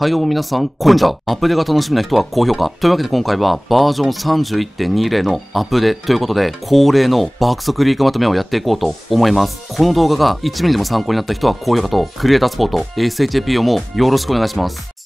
はいどうも皆さん、こんにちは。アップデが楽しみな人は高評価。というわけで今回はバージョン31.20のアップデということで、恒例の爆速リークまとめをやっていこうと思います。この動画が1ミリでも参考になった人は高評価と、クリエイタースポート、SHAPO もよろしくお願いします。